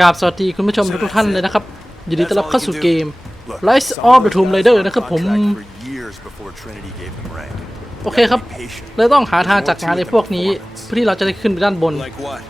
กราบสวัสดีคุณผู้ชมทุกๆท่านเลยนะครับ ยินดีต้อนรับเข้าสู่เกม Rise of the Tomb Raider นะครับผม For years before Trinity gave them rank. โอเคครับเลยต้องหาทางจัดการในพวกนี้ เพื่อที่เราจะได้ขึ้นไปด้านบน Like what?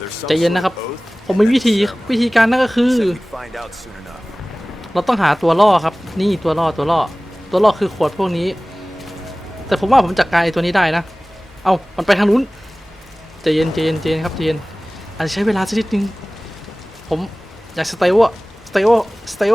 There's some ใจเย็น sort นะครับ of oath? ผมมีวิธีวิธีการนั่นก็คือ Said we'd find out soon enough. เราต้องหาตัวล่อครับ นี่ตัวล่อตัวล่อ ตัวล่อคือขวดพวกนี้ แต่ผมว่าผมจัดการไอ้ตัวนี้ได้นะ เอามันไปทางนู้นใจเย็นใจเย็นใจเย็นครับใจเย็น อาจจะใช้เวลาสักนิดนึง ผมอยากสเตลอะสเตลสเตล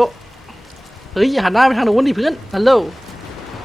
เฮ้ยอย่าหันหน้าไปทางนู้นดิเพื่อนฮัลโหล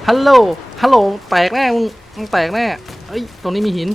ฮัลโหลฮัลโหลแตกแน่มึงมึงแตกแน่เฮ้ยตรงนี้มีหิน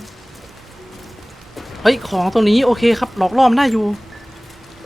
เฮ้ยของตรงนี้โอเคครับหลอกล่อมันได้อยู่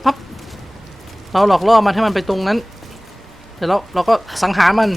ปั๊บเราหลอกล่อมันให้มันไปตรงนั้นเดี๋ยวเราเราก็สังหารมัน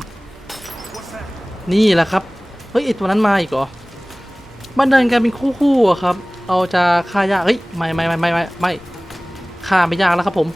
นี่แหละครับเฮ้ยไอตัวนั้นมาอีกเหรอมันเดินกันเป็นคู่ๆครับ เอาจะฆ่ายากเฮ้ยไม่ไม่ไม่ไม่ไม่ไม่ฆ่าไม่ยากแล้วครับผม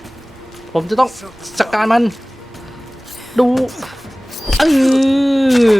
ผมจะต้องจัดการมัน ดูเออ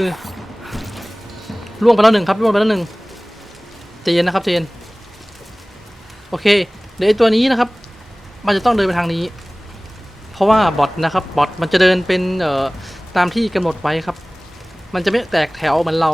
ล่วงไปแล้วหนึ่งครับล่วงไปแล้วหนึ่งใจนนะครับใจนโอเค เดี๋ยวไอตัวนี้นะครับ มันจะต้องเดินไปทางนี้ เพราะว่าบอทนะครับบอทมันจะเดินเป็นเอ่อตามที่กำหนดไว้ครับ มันจะไม่แตกแถวเหมือนเรา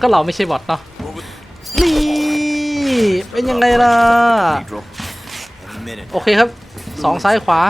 ก็เราไม่ใช่บอทเนาะนี่ เป็นยังไงล่ะ โอเคครับสองซ้ายขวา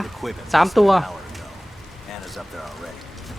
สามตัว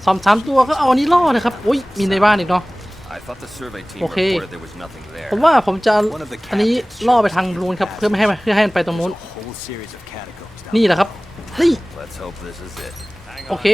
สองสามตัวก็เอาอันนี้ล่อนะครับอุ้ยมีในบ้านอีกเนาะ I thought the survey team Okay. reported there was nothing there. ผมว่าผมจะอันนี้ล่อไปทางนู้นครับเพื่อไม่ให้เพื่อให้มันไปตรงนู้น นี่แหละครับนี่โอเค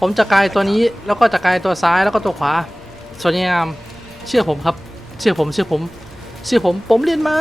ผมจะกลายตัวนี้แล้วก็จะกลายตัวซ้ายแล้วก็ตัวขวาสวยงามเชื่อผมครับ เชื่อผมเชื่อผม ชื่อผมผมเรียนมา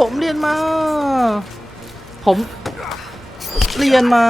ผมเรียนมา ผมเรียนมา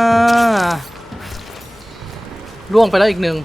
ล่วงไปแล้วอีกหนึ่ง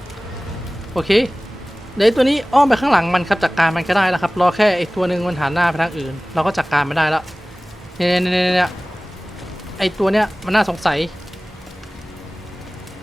โอเคเดี๋ยวตัวนี้อ้อมไปข้างหลังมันครับจัดการมันก็ได้แล้วครับรอแค่ไอตัวหนึ่งมันหันหน้าไปทางอื่น เราก็จัดการมันได้แล้วเนี่ยเนี่ยเนี่ยเนไอตัวเนี้ยมันน่าสงสัย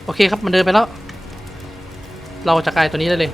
โอเคครับมันเดินไปแล้ว เราจะกลายตัวนี้ได้เลย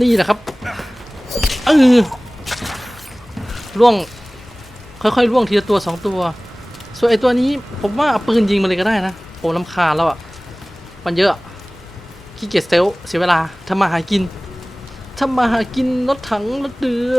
นี่แหละครับเออ ล่วง ค่อยๆล่วงทีละตัวสองตัว ส่วนไอตัวนี้ผมว่าเอาปืนยิงมันเลยก็ได้นะโอ้ลำคาญแล้วอะ มันเยอะขี้เกียจเซลลเสียเวลาทำมาหากินทำมาหากินรถถังรถเรือ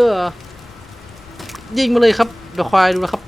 ยิงมาเลยครับเดี๋ยวควายดูนะครับ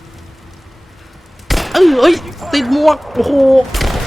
เออเอ้ยติดหมวกโอ้โห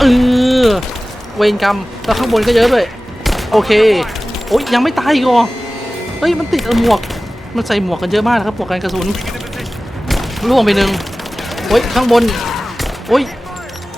เออเวรกรรมแล้วข้างบนก็เยอะด้วยโอเคโอ้ยยังไม่ตายอีกเหรอเฮ้ยมันติดหมวก มันใส่หมวกกันเยอะมากนะครับหมวกกันกระสุนล่วงไปหนึ่งโอ้ยข้างบนโอ้ย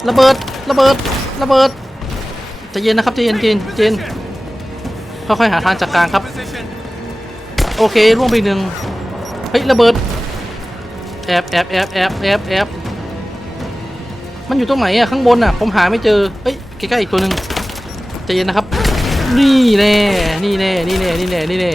ระเบิดระเบิดระเบิดใจเย็นนะครับใจเย็นใจเย็นใจเย็นค่อยๆหาทางจัดการครับ โอเคล่วงไปหนึ่งเฮ้ยระเบิดแอบแอบแอบแอบแอบแอบมันอยู่ตรงไหนอะข้างบนอะผมหาไม่เจอเฮ้ยใกล้ๆอีกตัวหนึ่งใจเย็นนะครับ นี่แน่นี่แน่นี่แน่นี่แน่นี่แน่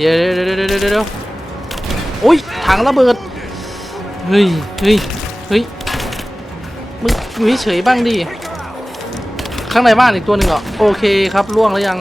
เดี๋ยวเดี๋ยวเดี๋ยวเดี๋ยวเดี๋ยวโอ้ยถังระเบิด เฮ้ยเฮ้ยเฮ้ยมึงอยู่เฉยๆบ้างดิ ข้างในบ้านอีกตัวหนึ่งเหรอ โอเคครับล่วงแล้วยัง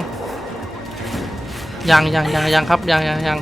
ยังยังยังยังครับยังยังยัง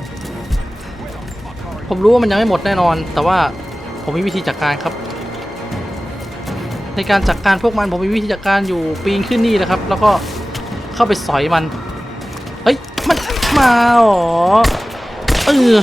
ผมรู้ว่ามันยังไม่หมดแน่นอน แต่ว่าผมมีวิธีจัดการครับ ในการจัดการพวกมันผมมีวิธีจัดการอยู่ปีนขึ้นนี่นะครับ แล้วก็เข้าไปสอยมันเฮ้ย มาเหรอเออ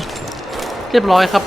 เรียบร้อยครับ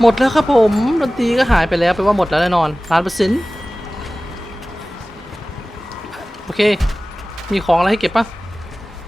หมดแล้วครับผมดนตรีก็หายไปแล้วแปลว่าหมดแล้วแน่นอนล้านเปอร์เซ็นต์โอเค มีของอะไรให้เก็บปะ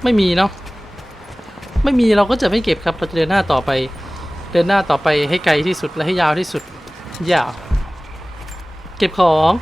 ไม่มีเนาะไม่มีเราก็จะไม่เก็บครับเราจะเดินหน้าต่อไป เดินหน้าต่อไปให้ไกลที่สุดและให้ยาวที่สุดยาวเก็บของ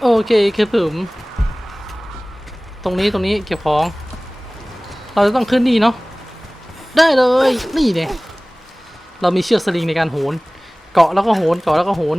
โอเคครับผมตรงนี้ตรงนี้เก็บของ เราจะต้องขึ้นนี่เนาะได้เลยนี่เนี่ยเรามีเชือกสลิงในการโหน เกาะแล้วก็โหนเกาะแล้วก็โหน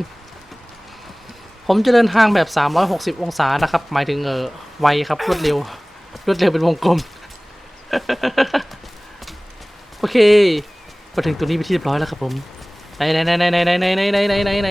ผมจะเดินทางแบบ 360 องศานะครับ หมายถึงเออไวครับรวดเร็วรวดเร็วเป็นวงกลม โอเคมาถึงตัวนี้ไปที่เรียบร้อยแล้วครับผมไหนไหนไหนไหนไหนไหนไหนไหนไหนไหนไหน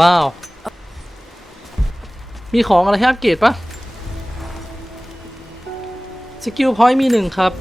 ว้าว มีของอะไรให้อัปเกรดปะ สกิลพอยต์มีหนึ่งครับ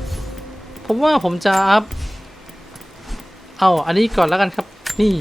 ผมว่าผมจะอัพ เอาอันนี้ก่อนแล้วกันครับ นี่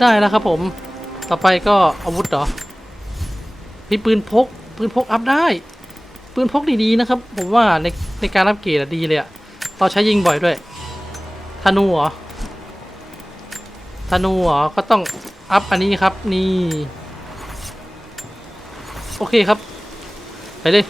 ได้แล้วครับผม ต่อไปก็อาวุธเหรอพี่ปืนพก ปืนพกอัพได้ ปืนพกดีๆนะครับ ผมว่าในในการอัพเกรดดีเลยอะเราใช้ยิงบ่อยด้วยธนูเหรอธนูเหรอ ก็ต้องอัพอันนี้ครับ นี่ โอเคครับ ไปเลย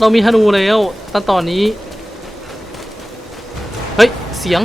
เรามีธนูแล้วตั้งตอนนี้ เฮ้ย เสียง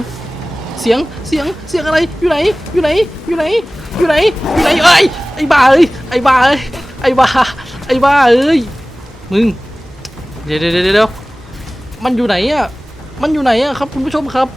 เสียง เสียง เสียงอะไร อยู่ไหน อยู่ไหน อยู่ไหน อยู่ไหน อยู่ไหนเอ้ย ไอ้บ้าเอ้ย ไอ้บ้าเอ้ย ไอ้บ้า ไอ้บ้าเอ้ย มึง เดี๋ยวเดี๋ยวเดี๋ยวเดี๋ยวมันอยู่ไหนอะมันอยู่ไหนอะครับคุณผู้ชมครับ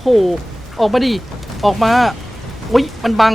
โห ออกมาดิ ออกมาโอ้ย มันบัง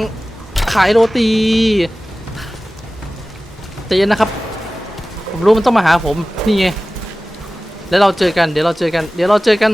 ขายโรตีใจเย็นนะครับ ผมรู้มันต้องมาหาผม นี่ไง แล้วเราเจอกัน เดี๋ยวเราเจอกัน เดี๋ยวเราเจอกัน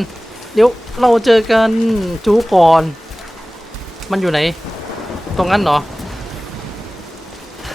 เดี๋ยวเราเจอกันจูก่อน มันอยู่ไหน ตรงนั้นเหรอ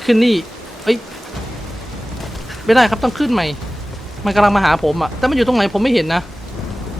ขึ้นนี่ เอ้ย ไม่ได้ครับต้องขึ้นใหม่ มันกำลังมาหาผมอะแต่มันอยู่ตรงไหนผมไม่เห็นนะ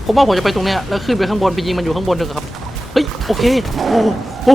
ผมว่าผมจะไปตรงเนี้ย แล้วขึ้นไปข้างบนไปยิงมันอยู่ข้างบนดีกว่าครับ เฮ้ย โอเค โอ้โห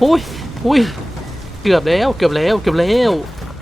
โอ้ยโอ้ยเกือบแล้ว เกือบแล้ว เกือบแล้ว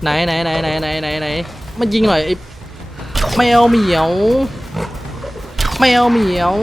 ไหนไหนไหนไหนไหนไหน มันยิงหน่อยไอ้แมวเหมียว แมวเหมียว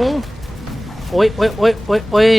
โอ้ยโอ้ยโอ้ยโอ้ยโอ้ย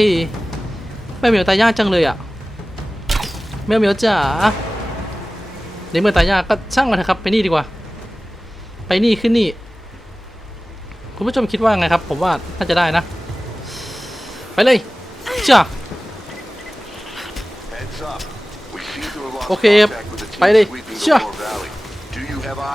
แมวเหมียวตายยากจังเลยอะแมวเหมียวจ๋าในเมื่อตายยากก็ช่างมันเถอะครับ ไปนี่ดีกว่า ไปนี่ขึ้นนี่ คุณผู้ชมคิดว่าไงครับ ผมว่าน่าจะได้นะ ไปเลยเชื่อ Heads up. We seem to have lost โอเคครับ contact with the team ไปเลย sweeping เชื่อ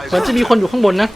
เหมือน on จะมี them? คนอยู่ข้างบนนะ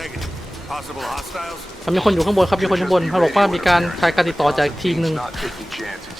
Negative. Possible hostiles? มันมีคนอยู่ข้างบนครับมีคนข้างบนเขาบอกว่ามีการขาดการติดต่อจากทีมหนึ่ง Not taking chances.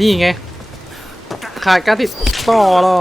นี่ไงขาดการติดต่อเหรอ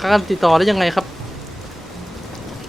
ขาดการติดต่อได้ยังไงครับ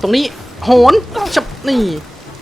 ตรงนี้โหนชับนี่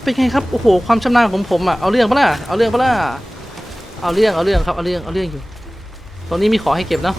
เป็นไงครับโอ้โหความชำนาญของผมอะเอาเรื่องปะล่ะเอาเรื่องปะล่ะเอาเรื่องเอาเรื่องครับเอาเรื่องเอาเรื่องอยู่ ตรงนี้มีของให้เก็บเนาะ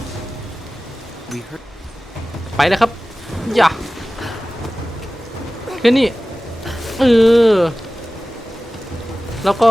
We heard ไปเลยครับ อย่าแค่นี้เออแล้วก็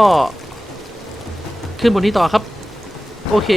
ขึ้นบนนี้ต่อครับ โอเค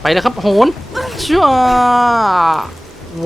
ไปเลยครับ โหนชัว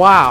ว้าว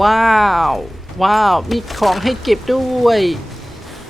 ว้าว ว้าว มีของให้เก็บด้วย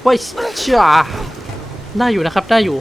ว้ายชัวได้อยู่นะครับ ได้อยู่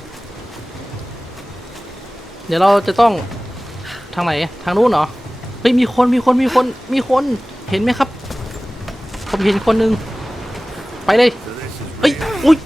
เดี๋ยวเราจะต้องทางไหน ทางนู้นเหรอ เฮ้ยมีคนมีคนมีคนมีคนเห็นไหมครับ ผมเห็นคนหนึ่งไปเลยเอ้ยอุ้ย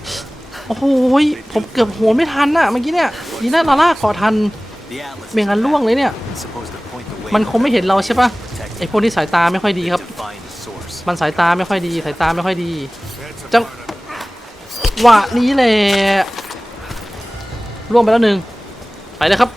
โอ้โหยผมเกือบโหนไม่ทันน่ะเมื่อกี้เนี่ยดีน่าลาล่าขอทันเบงกันล่วงเลยเนี่ย มันคงไม่เห็นเราใช่ปะไอพวกที่สายตาไม่ค่อยดีครับ มันสายตาไม่ค่อยดี สายตาไม่ค่อยดี That's a Don't- part of หวะนี้แหละล่วงไปแล้วหนึ่งไปเลยครับ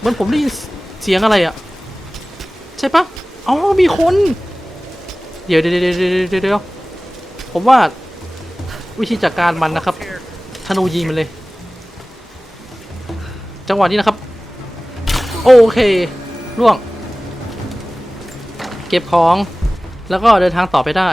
เหมันผมได้ยินเสียงอะไรอะใช่ปะอ๋อมีคน เดี๋ยวเดี๋ยวเดี๋ยวเดี๋ยวผมว่าวิธีจัดการมันนะครับธนูยิงมันเลย จังหวะนี้นะครับ โอเคล่วง เก็บของแล้วก็เดินทางต่อไปได้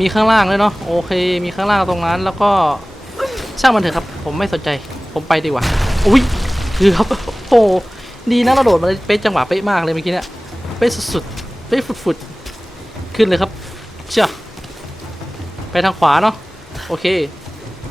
มีข้างล่างเลยเนาะโอเค มีข้างล่างตรงนั้น แล้วก็ช่างมันเถอะครับ ผมไม่สนใจ ผมไปดีกว่า อุ้ยคือครับ ดีนะเราโดดมาเป๊ะจังหวะเป๊ะมากเลยเมื่อกี้เนี่ยเป๊ะสุดๆเป๊ะฝุดๆขึ้นเลยครับเชื่อไปทางขวาเนาะโอเค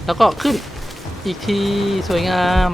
แล้วก็ขึ้นอีกทีสวยงาม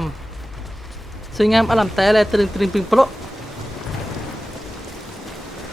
สวยงามอลัมแต่อะไรตรึงตรึงปึงโปะ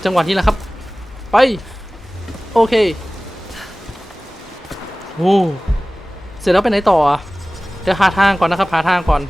จังหวะนี้แหละครับ ไป โอเคโอ้เสร็จแล้วไปไหนต่อเดี๋ยวหาทางก่อนนะครับหาทางก่อน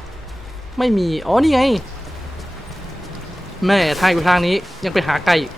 ไม่มี อ๋อ นี่ไง แม่ทางอยู่ทางนี้ยังไปหาไก่อีก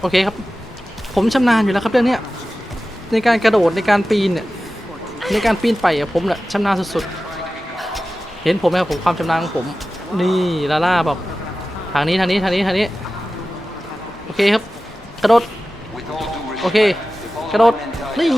โอเคครับ ผมชำนาญอยู่แล้วครับเรื่องนี้ในการกระโดดในการปีนเนี่ยในการปีนไปอะผมเนี่ยชำนาญสุดๆ เห็นผมไหมครับผมความชำนาญของผม นี่ลาล่าบอกทางนี้ทางนี้ทางนี้ทางนี้ โอเคครับ กระโดด โอเค กระโดด นี่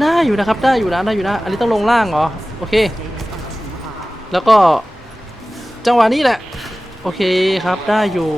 ได้อยู่นะครับ ได้อยู่นะ ได้อยู่นะ อันนี้ต้องลงล่างเหรอ โอเค แล้วก็จังหวะนี้แหละ โอเคครับได้อยู่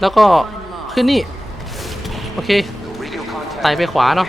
แล้วก็ขึ้นนี่ โอเคไต่ไปขวาเนาะ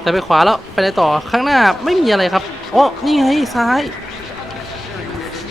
ไต่ไปขวาแล้วไปไหนต่อข้างหน้าไม่มีอะไรครับอ๋อนี่ไงซ้าย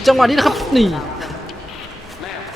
จังหวะนี้นะครับนี่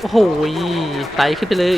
โอ้โหไต่ขึ้นไปเลย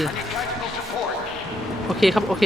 โอเคครับ โอเค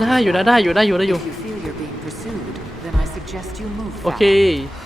ได้อยู่นะได้อยู่ได้อยู่ได้อยู่ โอเค fast.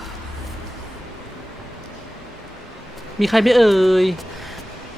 มีใครไม่เอ่ย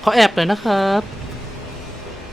ขอแอบหน่อยนะครับ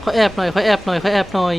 ขอแอบหน่อยขอแอบหน่อยขอแอบหน่อย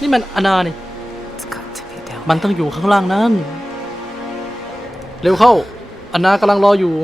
นี่มันอนาเนี่ย It's got to be down มันต้องอยู่ข้างล่างนั้น เร็วเข้าอนนากำลังรออยู่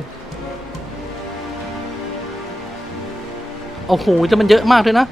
โอ้โหจะมันเยอะมากเลยนะ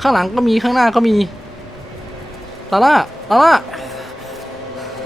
ข้างหลังก็มีข้างหน้าก็มี ลาล่า ลาล่า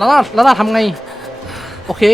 ลาล่าลาล่าทำไง โอเค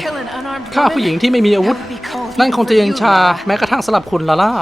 Kill an unarmed ฆ่าผู้หญิงที่ไม่มีอาวุธ That would be cold นั่นคงจะ even ยัง for ชา you, แม้กระทั่งสำหรับคุณลาล่า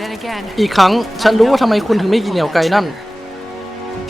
Then again, อีกครั้งฉันรู้ว่าทำไมคุณถึงไม่กินเหนียวไก่นั่น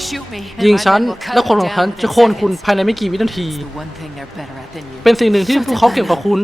shoot me. and ยิง my ฉัน men will cut แล้วคน them ของฉัน down จะ in โค่นคุณ seconds. ภายในไม่กี่วินาที It's the one thing they're better at than you. เป็นสิ่งหนึ่งที่พวกเขาเก่งกว่าคุณ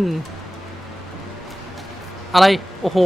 อะไร โอ้โห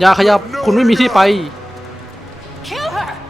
อย่าขยับ คุณไม่มีที่ไป Kill her!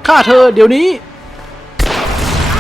ฆ่าเธอเดี๋ยวนี้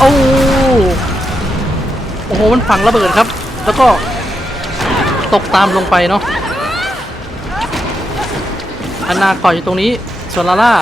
โอ้โอ้โหมันฝังระเบิดครับ แล้วก็ตกตามลงไปเนาะอันนาก่อนอยู่ตรงนี้ ส่วนลาล่า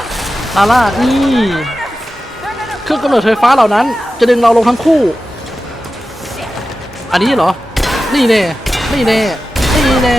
ลาล่านี่เครื่องกำเนิดไฟฟ้าเหล่านั้น จะดึงเราลงทั้งคู่ อันนี้เหรอ นี่แน่ นี่แน่ นี่แน่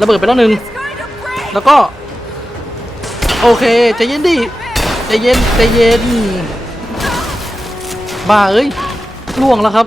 ระเบิดไปแล้วหนึ่งแล้วก็ โอเคใจเย็นดิ ใจเย็นใจเย็น บ้าเอ้ยล่วงแล้วครับ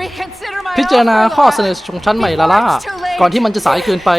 Reconsider my พิจารณา offer, ข้อ Laura. เสนอของฉันใหม่ลาล่า ก่อนที่มันจะสายเกินไป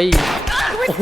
โอ้โห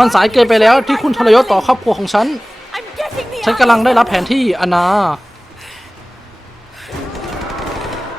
มันสายเกินไปแล้วที่คุณทรยศต่อครอบครัวของฉัน I'm getting the ฉันกำลังได้รับแผนที่อนา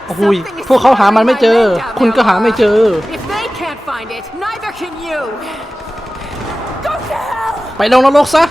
โอ้โหยพวกเขาหามันไม่เจอ คุณก็หาไม่เจอ ไปลงนรกซะ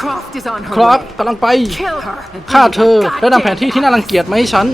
Croft is on her ครับ way. กำลังไป Kill her. and ฆ่า bring เธอ the และนำแผนที่ที่น่ารังเกียจมาให้ฉัน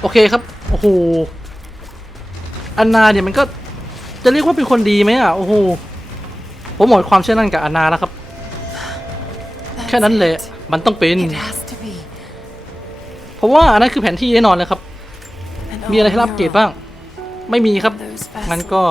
โอเคครับ โอ้โหอันนาเนี่ยมันก็จะเรียกว่าเป็นคนดีไหมอะ โอ้โห ผมหมดความเชื่อมั่นกับอันนาแล้วครับ แค่นั้นแหละ มันต้องเป็น It has to be. เพราะว่าอันนั้นคือแผนที่แน่นอนเลยครับ มีอะไรให้รับเกรดบ้าง ไม่มีครับ งั้นก็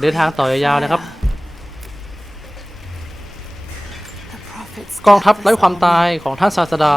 เดินทางต่อยาวๆนะครับ กองทัพไร้ความตายของท่านศาสดา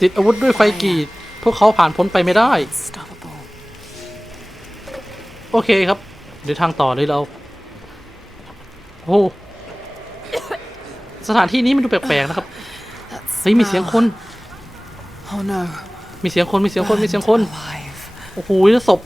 ติดอาวุธด้วยไฟกรีด พวกเขาผ่านพ้นไปไม่ได้ Unstoppable. โอเคครับ เดินทางต่อเลยเราโอ้โหสถานที่นี้มันดูแปลกๆนะครับเฮ้ยมีเสียงคน Oh no. มีเสียงคนมีเสียงคนมีเสียงคน Alive. โอ้โหแล้วศพ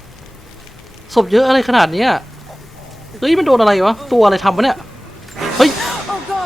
ศพเยอะอะไรขนาดเนี้ยเฮ้ยมันโดนอะไรวะตัวอะไรทำวะเนี่ยเฮ้ย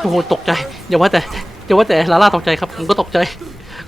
โอ้โหตกใจอย่าว่าแต่อย่าว่าแต่ลาล่าตกใจครับผมก็ตกใจ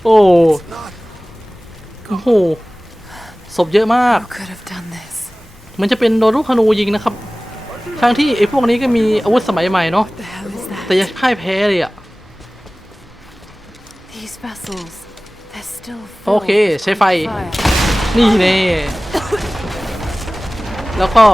โอ้โอ้โหศพเยอะมาก Who could have done this? มันจะเป็นโดนลูกธนูยิงนะครับทั้งที่ไอ้พวกนี้ก็มีอาวุธสมัยใหม่เนาะ The hell is that? แต่ยังพ่ายแพ้เลยอะ These vessels. They're still โอเค filled ใช้ไฟ with fire. นี่เน่ แล้วก็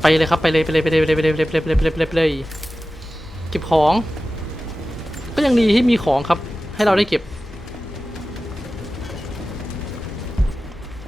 ไปเลยครับไปเลยไปเลยไปเลยไปเลยไปเลยไปเลยไปเลยไปเลยไปเลยไปเลยเก็บของ ก็ยังดีที่มีของครับ ให้เราได้เก็บ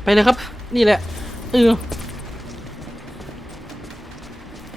ไปเลยครับ นี่แหละเออ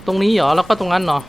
ตรงนี้เหรอแล้วก็ตรงนั้นเนาะ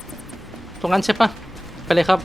ตรงนั้นใช่ปะไปเลยครับ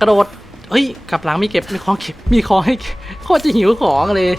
กระโดดเฮ้ยกลับหลังมีเก็บมีของเก็บมีของให้โคตรจะหิวของเลย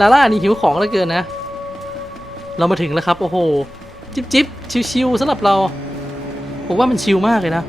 ลาล่านี่หิวของเหลือเกินนะ เรามาถึงแล้วครับ โอ้โห จิบจิบชิวๆสำหรับเรา ผมว่ามันชิลมากเลยนะ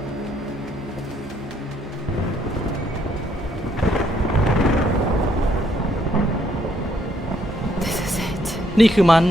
This is it. นี่คือมัน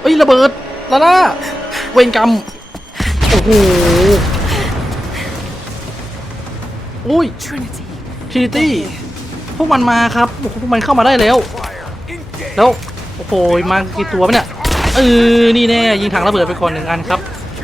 เอ้ย ระเบิด ลาล่าเวรกรรม โอ้โห อุ้ย Trinity. ทรินิตี้พวกมันมาครับโอ้โหพวกมันเข้ามาได้แล้ว แล้วโอ้โหมากี่ตัวปะเนี่ยเออนี่แน่ยิงถังระเบิดไปก่อนหนึ่งอันครับ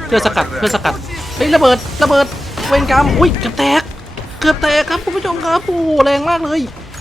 เพื่อสกัดเพื่อสกัดเฮ้ยระเบิดระเบิดเวนกรรมอุ้ยเกือบแตกเกือบแตกครับคุณผู้ชมครับโอ้โหแรงมากเลย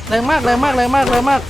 แรงมากแรงมากแรงมากแรงมาก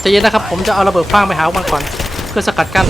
ใจเย็นนะครับ ผมจะเอาระเบิดฟางไปหาพวกมันก่อน เพื่อสกัดกั้น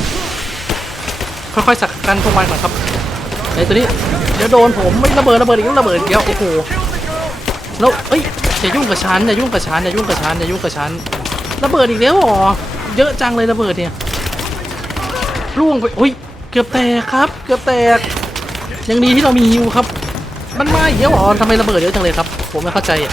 ค่อยๆสกัดกั้นพวกมันก่อนครับ ไอ้ตัวนี้เดี๋ยวโดนผมไม่ระเบิดระเบิดอีกแล้วระเบิดอีกแล้วโอ้โหแล้วเอ้ยอย่ายุ่งกับฉันอย่ายุ่งกับฉันอย่ายุ่งกับฉันอย่ายุ่งกับฉันระเบิดอีกแล้วเหรอเยอะจังเลยระเบิดเนี่ยร่วงไปอุ้ยเกือบแตกครับ เกือบแตกยังดีที่เรามีฮิวครับ มันมาอีกแล้วเหรอทำไมระเบิดเยอะจังเลยครับ ผมไม่เข้าใจอะ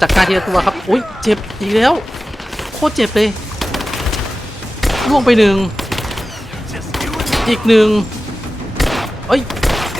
จากการทีละตัวครับอุ้ยเจ็บอีกแล้วโคตรเจ็บเลยร่วงไปหนึ่งอีกหนึ่ง อ้ย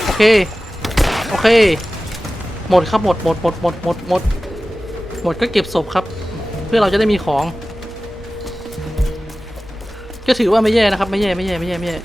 โอเคโอเค หมดครับหมดหมดหมดหมดหมดหมดหมดก็เก็บศพครับ เพื่อเราจะได้มีของ ก็ถือว่าไม่แย่นะครับ ไม่แย่ไม่แย่ไม่แย่ไม่แย่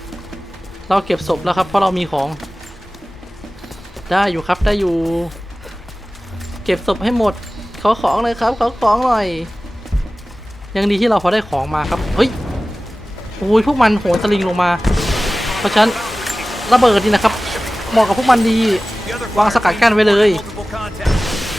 เราเก็บศพแล้วครับเพราะเรามีของ ได้อยู่ครับได้อยู่ เก็บศพให้หมดขอของเลยครับขอของหน่อย ยังดีที่เราพอได้ของมาครับเฮ้ยโอ้ยพวกมันโหนสลิงลงมา เพราะฉะนั้น ระเบิดนี่นะครับเหมาะกับพวกมันดีวางสกัดกั้นไว้เลย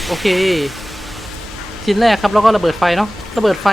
โอเคชิ้นแรกครับแล้วก็ระเบิดไฟเนาะระเบิดไฟ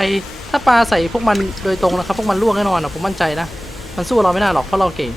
ถ้าปลาใส่พวกมันโดยตรงนะครับ พวกมันล่วงแน่นอนอะผมมั่นใจนะมันสู้เราไม่ได้หรอกเพราะเราเก่ง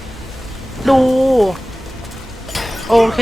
ดู โอเค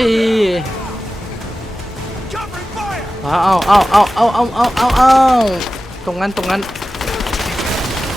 เอาเอาเอาเอาเอาเอาเอาเอาเอาตรงนั้นตรงนั้น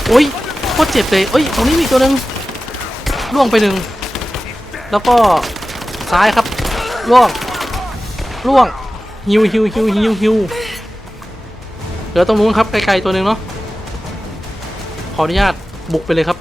โอ้ยโคตรเจ็บเลยเอ้ยตรงนี้มีตัวหนึ่งล่วงไปหนึ่ง แล้วก็ซ้ายครับล่วงล่วงฮิวฮิวฮิวฮิวฮิวเหลือตรงนู้นครับไกลๆตัวหนึ่งเนาะขออนุญาตบุกไปเลยครับ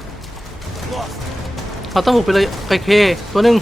เราต้องบุกไปเลยไกลเคตัวหนึ่ง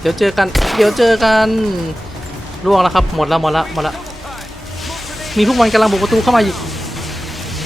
เดี๋ยวเจอกันเดี๋ยวเจอกันล่วงแล้วครับหมดแล้วหมดแล้วหมดแล้วมีพวกมันกำลังบุกประตูเข้ามาอีก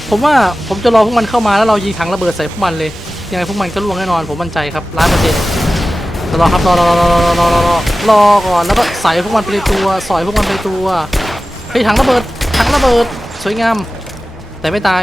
ผมว่าผมจะรอพวกมันเข้ามาแล้วเรายิงถังระเบิดใส่พวกมันเลย ยังไงพวกมันก็ล่วงแน่นอนผมมั่นใจครับร้อยเปอร์เซ็นต์รอครับรอรอรอรอรอรอรอรอก่อนแล้วก็ใส่พวกมันไปตัวสอยพวกมันไปตัวเฮ้ยถังระเบิดถังระเบิดสวยงามแต่ไม่ตาย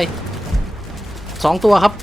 สองตัวครับ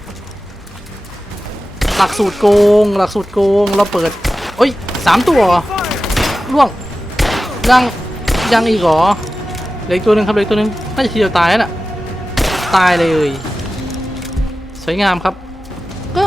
หลักสูตรโกง หลักสูตรโกงเราเปิดเอ้ยสามตัวล่วงยังยังอีกหรอเหลืออีกตัวหนึ่งครับเหลืออีกตัวหนึ่งน่าจะทีเดียวตายแล้วน่ะตายเลย สวยงามครับ ก็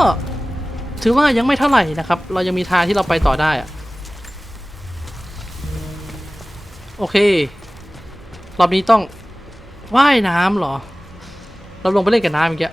ถือว่ายังไม่เท่าไหร่นะครับ เรายังมีทางที่เราไปต่อได้อะโอเค รอบนี้ต้องว่ายน้ำเหรอ เราลงไปเล่นกับน้ำเมื่อกี้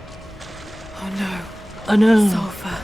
Oh no, เออเนอะ sulfur.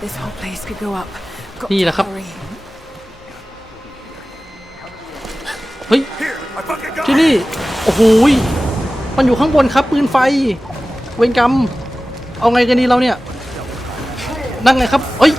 This whole place could go up. Got นี่ to แหละครับ hurry. เฮ้ย Here, I fucking got ที่นี่ โอ้โหยมันอยู่ข้างบนครับ ปืนไฟ เวรกรรม เอาไงกันดีเราเนี่ย นั่งไงครับเอ้ย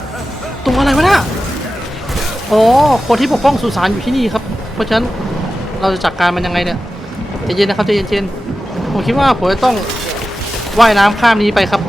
ตัวอะไรวะน่ะอ๋อคนที่ปกป้องสุสานอยู่ที่นี่ครับ เพราะฉะนั้นเราจะจัดการมันยังไงเนี่ยใจเย็นนะครับใจเย็นๆผมคิดว่าผมจะต้องว่ายน้ำข้ามนี้ไปครับ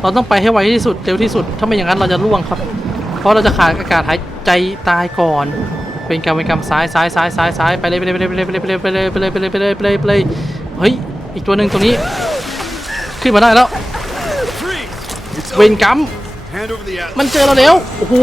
เราต้องไปให้ไวที่สุดเร็วที่สุด ถ้าไม่อย่างนั้นเราจะล่วงครับ เพราะเราจะขาดอากาศหายใจตายก่อน เป็นกรรมเป็นกรรมซ้ายซ้ายซ้ายซ้ายซ้ายไปเลยไปเลยไปเลยไปเลยไปเลยไปเลยไปเลยไปเลยไปเลยไปเลยไปเลยเฮ้ยอีกตัวหนึ่งตรงนี้ ขึ้นมาได้แล้วเวรกรรม มันเจอเราแล้ว โอ้โห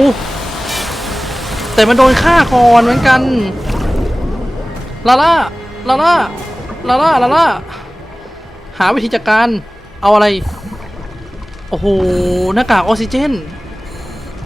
แต่มันโดนฆ่าก่อนเหมือนกัน ลาล่า ลาล่า ลาล่า ลาล่า หาวิธีจัดการ เอาอะไร โอ้โห หน้ากากออกซิเจน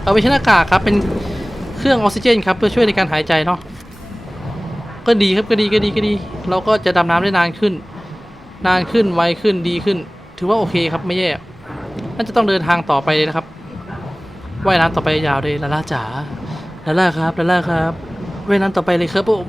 เอาไม่ใช่หน้ากากครับ เป็นเครื่องออกซิเจนครับ เพื่อช่วยในการหายใจเนาะ ก็ดีครับ ก็ดี ก็ดี ก็ดี เราก็จะดำน้ำได้นานขึ้น นานขึ้น ไวขึ้น ดีขึ้น ถือว่าโอเคครับ ไม่แย่น่าจะต้องเดินทางต่อไปเลยนะครับ ว่ายน้ำต่อไปยาวเลยลาล่าจ๋าลาล่าครับลาล่าครับว่ายน้ำต่อไปเลยครับผม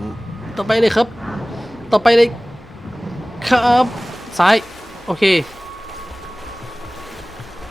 ต่อไปเลยครับ ต่อไปเลยครับซ้ายโอเค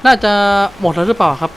น่าจะหมดแล้วหรือเปล่าครับ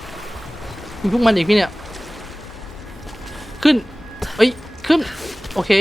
มีพวกมันอีกพี่เนี่ย ขึ้นเอ้ยขึ้น โอเค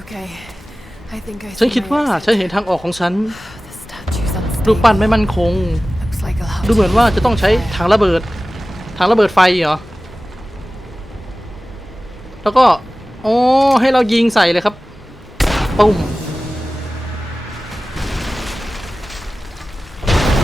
Okay, I think I ฉัน see คิด my ว่า exit. ฉันเห็นทางออกของฉัน The statue's รูป unstable. ปั้นไม่มั่นคง Looks like I'll have ดูเหมือนว่าจะต้องใช้ถังระเบิด ถังระเบิดไฟเหรอ แล้วก็ โอ้ให้เรายิงใส่เลยครับปุ้ม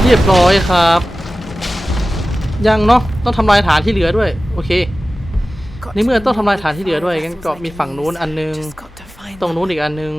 เรียบร้อยครับ ยังเนาะต้องทำลายฐานที่เหลือด้วย โอเคในเมื่อต้องทำลายฐานที่เหลือด้วยงั้นก็มีฝั่งนู้นอันนึง ตรงนู้นอีกอันนึง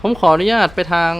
ผมขออนุญาตไปทาง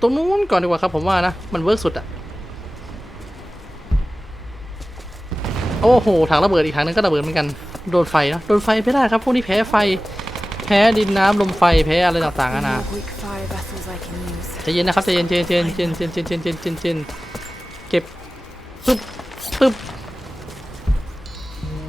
ตรงนู้นก่อนดีกว่าครับผมว่านะ มันเวิร์กสุดอะ โอ้โหถังระเบิดอีกถังนึงก็ระเบิดเหมือนกันโดนไฟนะโดนไฟไม่ได้ครับพวกนี้แพ้ไฟ แพ้ดินน้ำลมไฟแพ้อะไรต่างๆนะนาใจเย็นนะครับใจเย็นใจเย็นใจเย็นใจเย็นใจเย็นใจเย็นใจเย็นเก็บปึ๊บปึ๊บ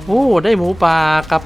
โอ้ได้หมูป่ากับ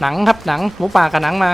หนังครับหนังหมูป่ากับหนังมา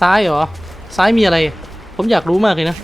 ซ้ายเหรอซ้ายมีอะไร ผมอยากรู้มากเลยนะ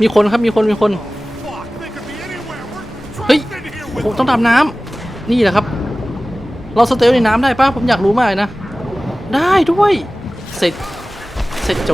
มีคนครับมีคนมีคน ผมต้องดำน้ำนี่แหละครับ เราสเตลในน้ำได้ปะผมอยากรู้มากเลยนะได้ด้วย เสร็จเสร็จโจ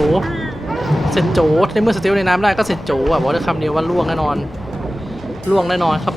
เสร็จโจในเมื่อสเตลในน้ำได้ก็เสร็จโจอะบอกได้คำเดียวว่าล่วงแน่นอนล่วงแน่นอนครับ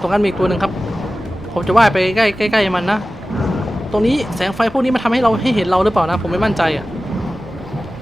ตรงนั้นมีตัวหนึ่งครับ ผมจะว่ายไปใกล้ใกล้ใกล้มันนะตรงนี้แสงไฟพวกนี้มันทำให้เราให้เห็นเราหรือเปล่านะ ผมไม่มั่นใจอะ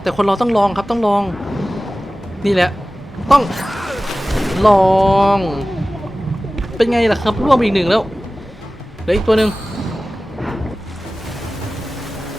แต่คนเราต้องลองครับต้องลอง นี่แหละ ต้องลอง เป็นไงล่ะครับร่วมอีกหนึ่งแล้วเหลืออีกตัวหนึ่ง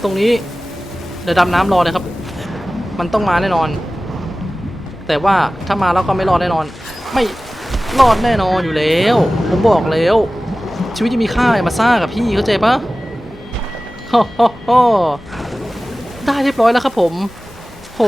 ตรงนี้เดี๋ยวดำน้ำรอเลยครับ มันต้องมาแน่นอน แต่ว่าถ้ามาแล้วก็ไม่รอดแน่นอน ไม่รอดแน่นอนอยู่แล้ว ผมบอกแล้ว ชีวิตจะมีค่าอย่ามาซ่ากับพี่เข้าใจปะฮ่อฮ่อฮ่อได้เรียบร้อยแล้วครับผมโห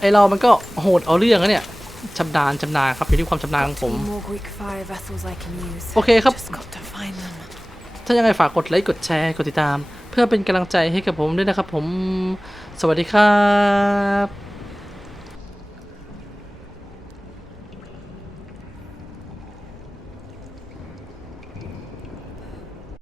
ไอเรามันก็โหดเอาเรื่องนะเนี่ย ชำนาญชำนาญครับอยู่ที่ความชำนาญของผม Two more Greek fire vessels I can use. โอเคครับ Just got to find them. ถ้ายังไงฝากกดไลค์กดแชร์กดติดตาม เพื่อเป็นกำลังใจให้กับผมด้วยนะครับผม สวัสดีครับ